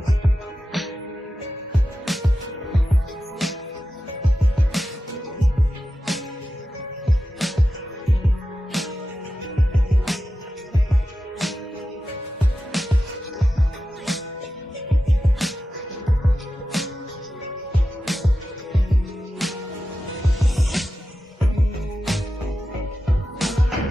Podcast.